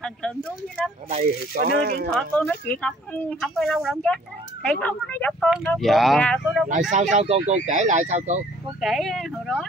thần tượng chú với lắm. Ở đây thì có cô đưa điện thoại cô nói chuyện không không có lâu đâu chết thì không có nói dốc con đâu. Dạ. Cô cô đâu lại sao sao cô cô kể lại sao cô? Cô kể hồi đó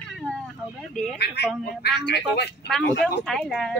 hồi đó đĩa còn băng con băng chứ không phải là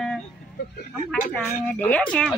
không phải là đĩa nha.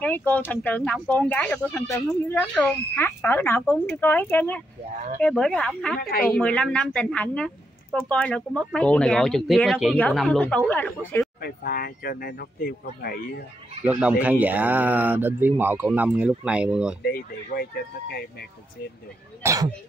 Cái cô thần tượng nào cô con gái là cô thần tượng không dữ lắm luôn. Hát cỡ nào cô cũng đi coi hết trơn á. Dạ. Cái bữa đó ổng hát cái tù 15 năm tình hận á. Cô coi là cô mất mấy Cô cái này gọi trực tiếp nói chuyện cô với cô dở Năm cái luôn. tủ ra là cô xỉu wifi cho nên nó tiêu không nghĩ rất đông khán giả đến viếng mộ cậu năm ngay lúc này mọi người. Đi để quay cho tất cả mẹ cùng xem được.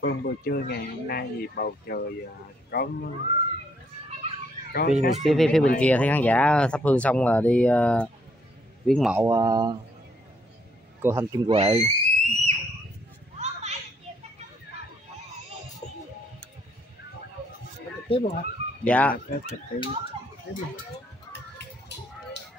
Vâng buổi trưa ngày hôm nay thì bầu trời à, có có phía, phía, phía, phía bên kia thấy khán giả thắp hương xong là đi ờ, viếng mộ ờ, cô Thanh Kim Huệ tiếp rồi dạ.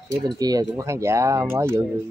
Phía bên kia cũng có khán giả mới dự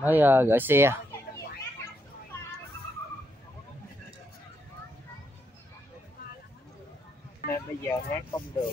mới ờ, gửi xe. Nên bây giờ hát không được.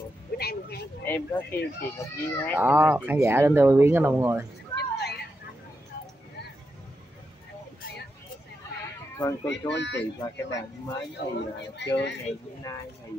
Em có kêu chị Ngọc Di hát đó khán giả đến đây viếng đó mọi người vâng cô chú anh chị và các bạn mới thì à, trưa ngày hôm nay thì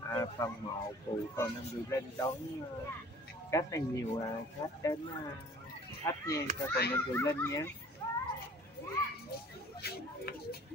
à, à, phần mộ của con Năm Duy Linh đón à, rất là nhiều à, khách đến à, thắp nhang cho con Năm Duy Linh nhé.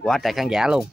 Quá trời khán giả luôn.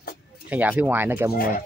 Khán giả phía ngoài nữa kìa mọi người.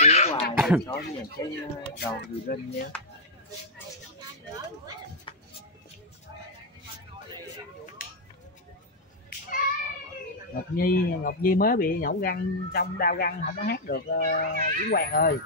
Phía ngoài thì có những cái đầu Duy Linh nhé Ngọc Nhi Ngọc Nhi mới bị nhổ răng xong đau răng không có hát được uh, Yến Hoàng ơi.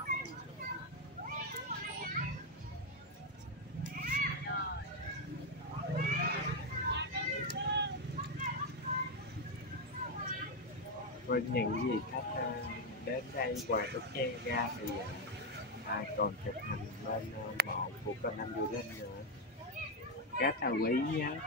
Với những gì khách ờ, đến đây ngoài lúc nhang ra thì à, còn chụp hình bên một mộ của con Năm du Linh nữa. Rất là quý nhé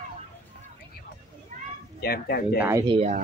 dạ em chào hiện chị. tại thì à,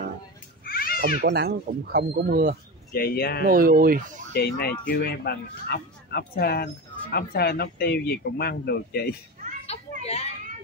không có nắng cũng không có mưa. Chị à, ôi ôi. chị này kêu em bằng ốc ốc sên. Ốc sên ốc tiêu gì cũng ăn được chị.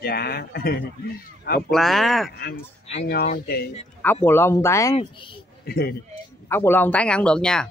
Dạ. Ốc lá. ăn ăn ngon chị. Ốc bồ lông tán. Ốc bồ lông tán ăn được nha.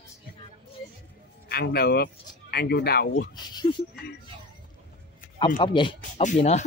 Ăn được. Ăn vô đầu. Ốc ốc gì? Ốc gì nữa?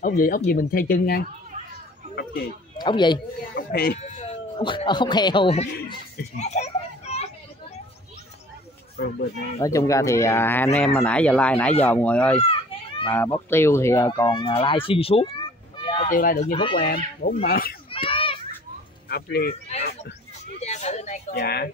Ốc gì ốc gì mình thay chân ăn? Ốc gì ốc gì? Ốc heo nói chung ra thì à, hai anh em mà nãy giờ like nãy giờ mọi người ơi mà bóc tiêu thì à, còn à, like xuyên suốt. Bóc tiêu like được nhiêu phút của em. Bốn ốc liệt ốc... dạ.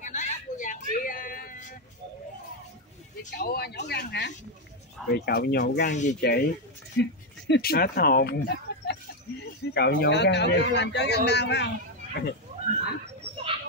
Cậu nhổ răng hả? Vì cậu nhổ răng gì chị? Hết hồn cậu nhổ răng gì làm cho răng đau phải không?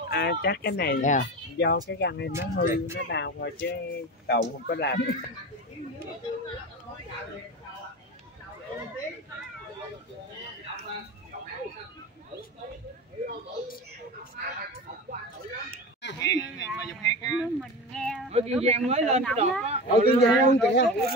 À chắc cái này nha do cái răng em nó hư nó đau thôi chứ cậu không có làm. Mình nghe Ở Kiên Giang mới lên cái đợt á. ở kiên giang luôn kìa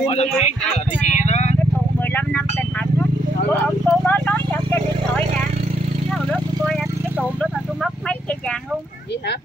Mỗi lần hát đó là đi nghe đó. cái thù 15 năm tình hạnh á cô, mới nói cho trên điện thoại nè. Nó hồi đó tôi coi anh cái tuồng đó mà tôi mất mấy cây vàng luôn. Vậy hả?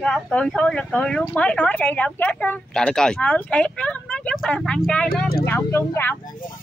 rồi ông cười thôi là cười luôn mới nói đây là ông chết đó. Trời đất ơi. Ừ thiệt đó nó giống là thằng trai nó nhậu chung với ông.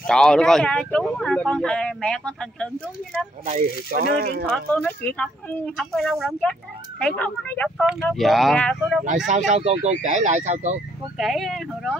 Trời đất ơi. à, chú à, con thề mẹ con thần tượng chú với lắm ở đây thì có đưa điện thoại cô nói chuyện không không có lâu đâu ông chết thì không có nói dốc con đâu. Dạ. cô già, cô đâu lại sao sao cô cô kể lại sao cô? Cô kể hồi đó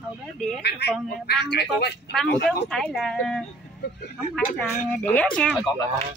hồi đó đĩa còn băng con băng chứ không phải là không phải là đĩa nha.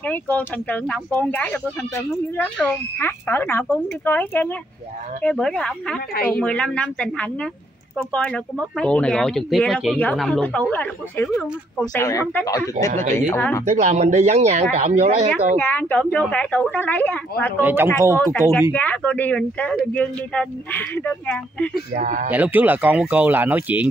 Cái cô thần tượng ông cô con gái là cô thần tượng không dữ lắm luôn. Hát cỡ nào cô cũng đi coi hết trơn á. Dạ. Cái bữa đó ổng hát cái tù 15 năm tình hận á cô coi là cô mất mấy Cô này gọi trực tiếp nói chuyện cô Năm luôn. tủ ra là cô xỉu luôn á. còn tiền không tính á. trực tiếp nói chuyện cậu Ờ. Tức là mình đi vắng nhà ăn Dạ. trộm vô đấy hả cô dạ, ăn trộm vô cái tủ nó lấy á mà cô trong cô- cô- đi. giá cô đi mình tới Bình Dương đi lên đốt nhang dạ dạ lúc trước là con của cô là nói chuyện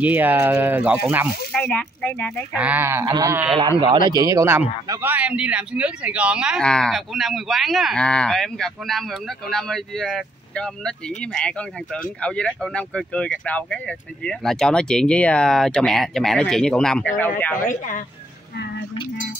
với ờ, gọi cậu năm đây nè đây nè đây à anh anh vậy là anh gọi nói chuyện với cậu năm Đâu có em đi làm xuống nước Sài Gòn á. À. Gặp cô Năm người quán á. à em gặp cô Năm rồi em nói cô Năm ơi đi, ờ, cho nói chuyện với mẹ con thằng tượng cậu dưới đó cậu năm cười cười gật đầu cái gì đó. Là cho nói chuyện với ờ, cho mẹ cho mẹ nói chuyện với cậu năm. rồi đầu chào. Là à,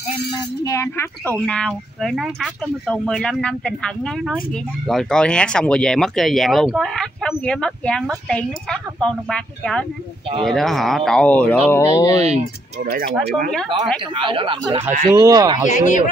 em nghe anh hát cái tuồng nào? Rồi nói hát cái tuồng 15 năm tình hận á nói vậy đó. Rồi coi hát xong rồi về mất cái vàng luôn. Coi hát xong vậy mất vàng mất tiền nó sát không còn được bạc đi chợ nữa. Vậy đó hả? Trời ơi. cô để đâu Rồi con nhớ đó để cái con thời đó là tủ. hồi xưa hồi xưa.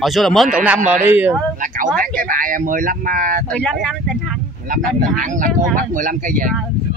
hồi xưa là mến cậu năm rồi đi. Ừ, là cậu hát cái bài 15 à, tình 15 năm tình hận 15 năm tình hận là cô bắt 15 cây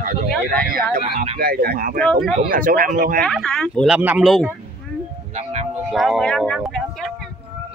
Ờ, nhớ rồi, đây, giờ. trùng hợp ghê trùng hợp cũng cũng là số năm luôn ha. Đó mà. 15 năm luôn. Ừ. 15 năm luôn. Rồi 15 năm đều chết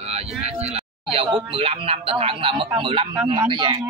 à, vậy như là giờ bút 15 năm tình hận là mất Còn- 15 còn năm cái vàng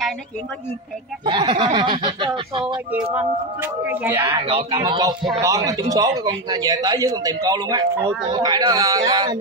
trai nói chuyện có duyên thiệt á. Cô cô chiều con xuống vậy. Dạ rồi cảm ơn cô. Con mà trúng số cái con về tới dưới con tìm cô luôn á. Cô cô phải đó, giá ờ, á.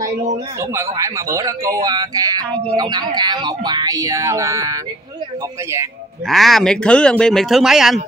đúng rồi có phải mà bữa đó cô ca về câu năm ca một bài à, là một cái vàng. À miệt thứ anh biết miệt thứ mấy anh?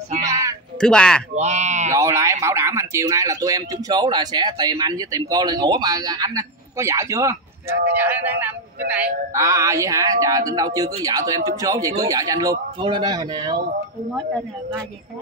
Thứ ba. Wow. Rồi là em bảo đảm anh chiều nay là tụi em trúng số là sẽ tìm anh với tìm cô lên ủa mà anh có vợ chưa? Cái vợ đang nằm trên này. À vậy hả? Trời tưởng đâu chưa có vợ tụi em trúng số vậy cưới vợ cho anh luôn. Cô lên đây hồi nào? Tôi nói tên là ba giờ sáng.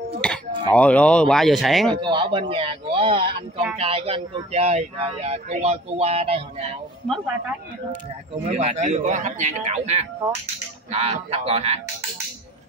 Trời ơi ba giờ sáng. Rồi cô ở bên nhà của anh con trai của anh cô chơi. Rồi à, cô qua cô qua đây hồi nào? Mới qua tới nha cô. dạ cô mới nhưng qua mà tới chưa có thắp nhang cho cậu ha có à thắp rồi hả?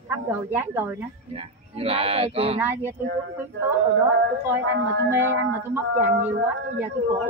thắp rồi dán rồi nữa. Dạ như là có chiều nay tôi trúng trúng số rồi đó. Tôi coi anh mà tôi mê anh mà tôi mất vàng nhiều quá bây giờ tôi khổ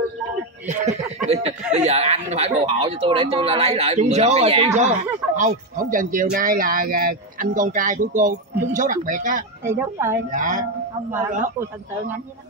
bây, bây giờ anh phải phù hộ cho tôi để tôi là lấy lại trúng 15 số rồi trúng số. Không không chừng chiều nay là à, anh con trai của cô trúng số đặc biệt á. Thì đúng rồi. Dạ. Ông mà đó cô thần tượng anh chứ đó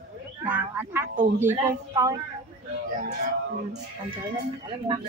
nào anh hát tuồng gì cô cũng coi dạ. Ừ, lắm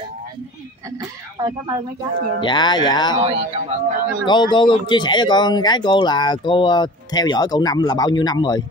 thôi cảm ơn mấy cháu nhiều. Dạ dạ. Rồi cảm ơn cậu. cô cô cô chia sẻ cho con gái cô là cô ờ, theo dõi cậu năm là bao nhiêu năm rồi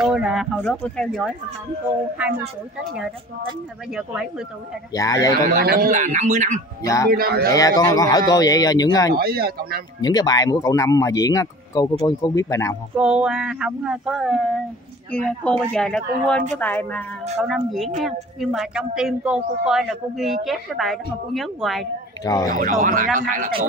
cô là hồi đó cô theo dõi là khoảng cô 20 tuổi tới giờ đó cô tính là bây giờ cô 70 tuổi rồi đó. Dạ vậy con Năm là 50 năm. Dạ 50 năm vậy rồi, con con hỏi cô vậy ờ, những ờ, hỏi à, cậu năm. những cái bài mà của cậu năm mà diễn á cô cô cô cô biết bài nào không? Cô à, không à, có à, kia cô bây giờ là cô quên cái bài mà cậu năm diễn nha nhưng mà trong tim cô cô coi là cô ghi chép cái bài đó mà cô nhớ hoài. Trời ơi. đó là có thể là cô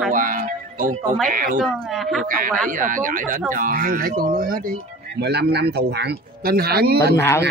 à, cô cô còn mấy luôn cô à, cô hát ca hậu quả để rồi à, cô gửi đến cho để cô nói hết đi. 15 năm thù hận. Tình hận. Tình hận.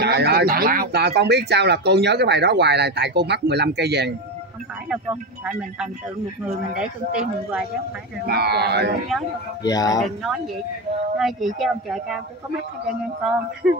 trời ơi tào con biết sao là cô nhớ cái bài đó hoài là tại cô mất 15 cây vàng không phải đâu con. Tại mình thần tượng một người mình để trong tim mình hoài chứ không phải là mất giờ mình nhớ đâu con dạ đừng nói vậy. Nói chị chứ ông trời cao chứ có mắt cho nhân con.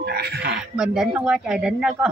Mình định không qua trời định đâu con.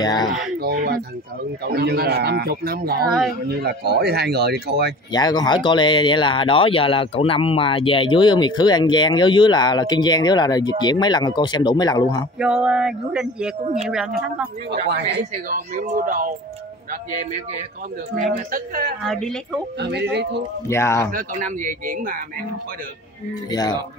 Dạ. Cô à, thần tượng cậu Như là năm chục năm rồi. Như là cổ đi hai người đi cô ơi. Dạ con hỏi cô lê vậy là đó giờ là cậu năm mà về dưới miệt thứ an giang dưới dưới là là kiên giang dưới là, là diễn mấy lần rồi cô xem đủ mấy lần luôn hả? Vô à, vũ linh về cũng nhiều lần rồi hả con. Qua Sài Gòn mua đồ đợt về mẹ kìa con không được mẹ mẹ tức á. Ờ đi lấy thuốc Ờ, mẹ đi lấy thuốc. dạ. Đó cậu năm về diễn mà mẹ không coi được. Ừ. dạ.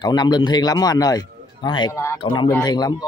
Cậu năm linh thiêng lắm á anh ơi. Nói thiệt cậu năm linh thiêng lắm.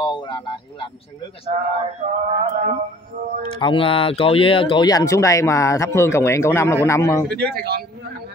ông ờ, cô với cô với anh xuống đây mà thắp hương cầu nguyện cậu năm là cậu năm ờ, bên dưới Sài Gòn. Cũng không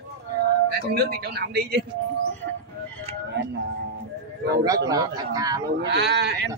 sông nước thì chỗ nằm đi chứ cô rất là thật thà luôn á à em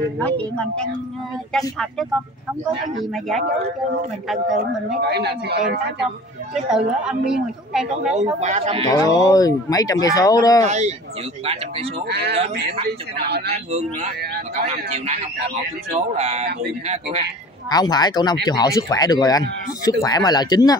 hiền nói chuyện bằng chân chân thật chứ con không có cái gì mà giả dối chứ. Mình thần tượng mình mới là mình tìm phải con cái từ ở âm biên mà xuống đây con đến ba trăm trời ơi mấy trăm cây số đó. Vượt 300 cây số. Để đến mẹ thắp cho cậu năm hương nữa. mà cậu năm chiều nay không còn một trúng số là buồn ha cô ha? Không phải cậu năm cho họ sức khỏe được rồi anh. Sức khỏe mới là chính á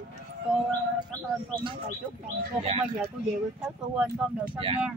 ơn cô mấy lời chúc này cô không bao giờ cô về quê tới cô quên con được đâu Dạ. nha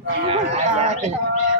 Ờ,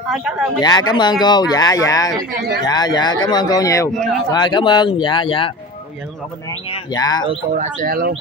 thôi cảm ơn dạ cảm ơn cô dạ dạ dạ dạ cảm ơn cô nhiều rồi cảm ơn dạ dạ giờ hương lộ bình an nha dạ cô lái xe luôn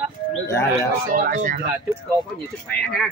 dạ dạ cô lại xem là chúc cô có nhiều sức khỏe ha